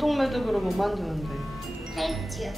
보통 매듭으로 못 만드는데. 할지요.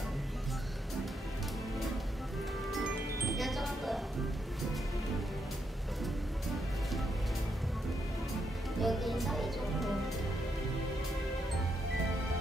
여기 사이 정도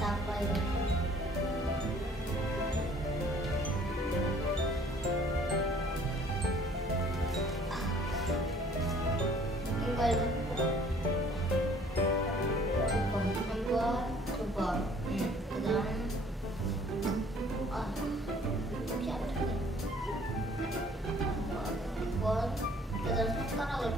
나빠요.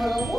ঘোরাবো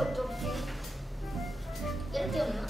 어떻게 이렇게 없나?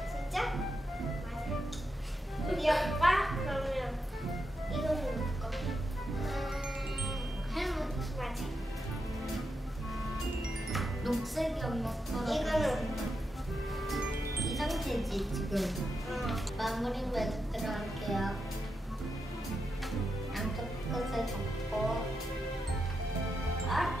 아,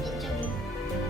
이쪽이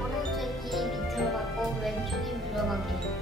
오른쪽이 밑으로 가고 왼쪽이 밀어가게.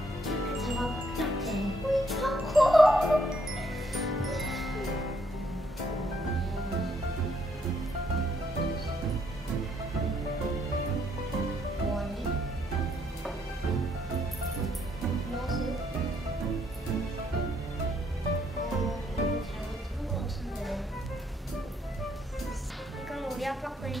우리 아빠 거니까.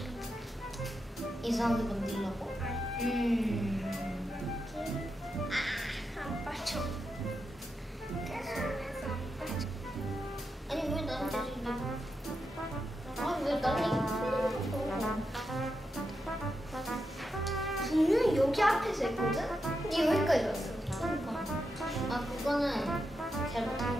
이상하게 건들려고. 음.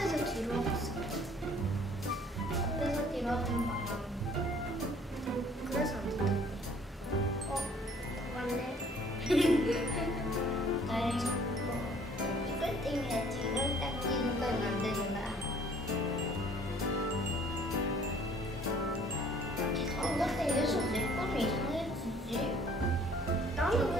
앞에서 뒤로 왔어.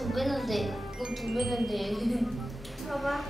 두 배는데, 그거 두 배는데. 봐봐.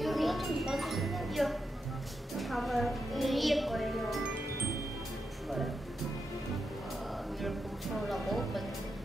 여기가 좀 좋아지네. 이거 봐봐요. 이 위에 거예요. 풀어요. 아, 이렇게 풀으라고?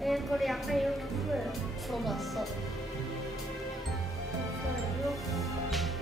위에 거를 약간 이렇게 풀어요. 풀어봤어. 풀어요.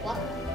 와?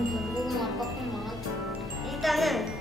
그럼 결국은 아빠 것만 일단은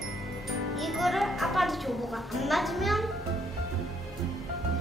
이거를 아빠한테 줘보가 안 맞으면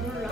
몰라.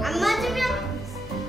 안 맞으면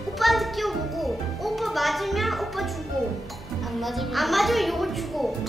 오빠한테 끼워보고 오빠 맞으면 오빠 주고 안 맞으면 안 맞으면 이거 주고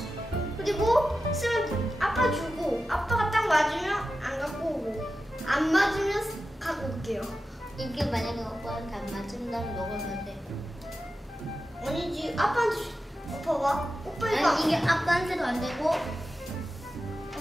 그리고 쓰면 아빠 주고 아빠가 딱 맞으면 안 갖고 오고 안 맞으면 갖고 올게요. 이게 만약에 오빠한테 안 맞는다면 먹으면 돼. 아니지 아빠한테 주- 오빠 봐 오빠 이거 아니 이게 아빠한테도 안 되고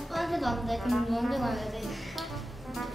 아빠한테도 안 돼. 그럼 너한테 가야 돼.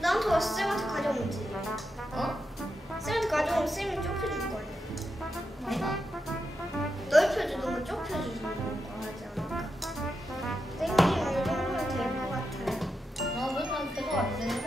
나한테 와서 쌤한테 가져오면 돼. 어? 쌤한테 가져오면 쌤이 좁혀줄 거야. 맞아. 넓혀주는 거 좁혀주는 거 하지 않을까? 쌤님 이 정도면 될것 같아요. 아 맨날 계속 안 되는데.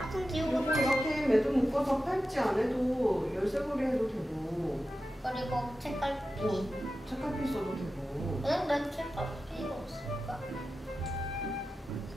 아 그리고 이거 이렇게 매듭 묶어서 팔찌 안 해도 열쇠고리 해도 되고 그리고 책갈피. 책갈피 써도 되고 그냥 난 책갈피가 없을까?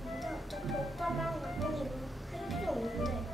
근데 어차피 오빠랑 나쁜 이거 할 필요 없는데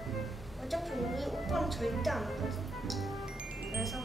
어차피 우리 오빠는 절대 안 하거든. 그래서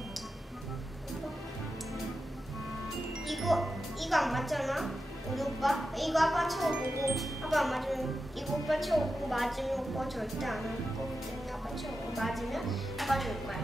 이거 이거 안 맞잖아. 우리 오빠 이거 아빠 채워보고 아빠 안 맞으면 이거 오빠 채워보고 맞으면 오빠 절대 안 할 거기 때문에 아빠 채워보고 맞으면 아빠 줄 거야.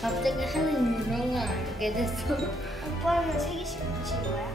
갑자기 하는 유명을 알게 됐어. 오빠는 세 개씩 붙인 거야?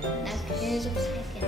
난 계속 살게.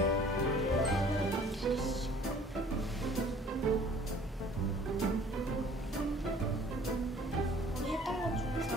우리 했던 것 중에서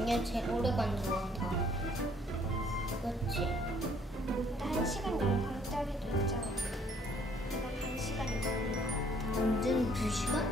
이게 제일 오래간 거 같아. 그렇지? 한 시간 영상짜리도 있잖아. 이건 한 시간이 걸려. 언제는 두 시간?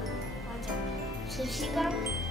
맞아. 세두 시간?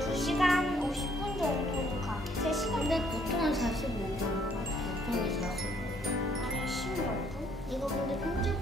두 시간 50분 정도는 가. 세 시간? 근데 보통은 45분. 보통이 45분. 아니 16분? 이거 근데 편집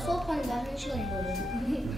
수업하는데 1시간이거든.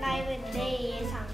나 이거 내 예상.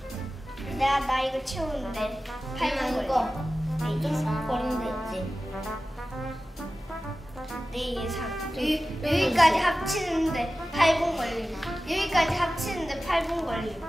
내가 나 이거 채우는데 8분 걸려. 이거 데 있지. 내 예상. 여기, 여기까지 합치는데 8분 걸림. 여기까지 합치는데 8분 걸림.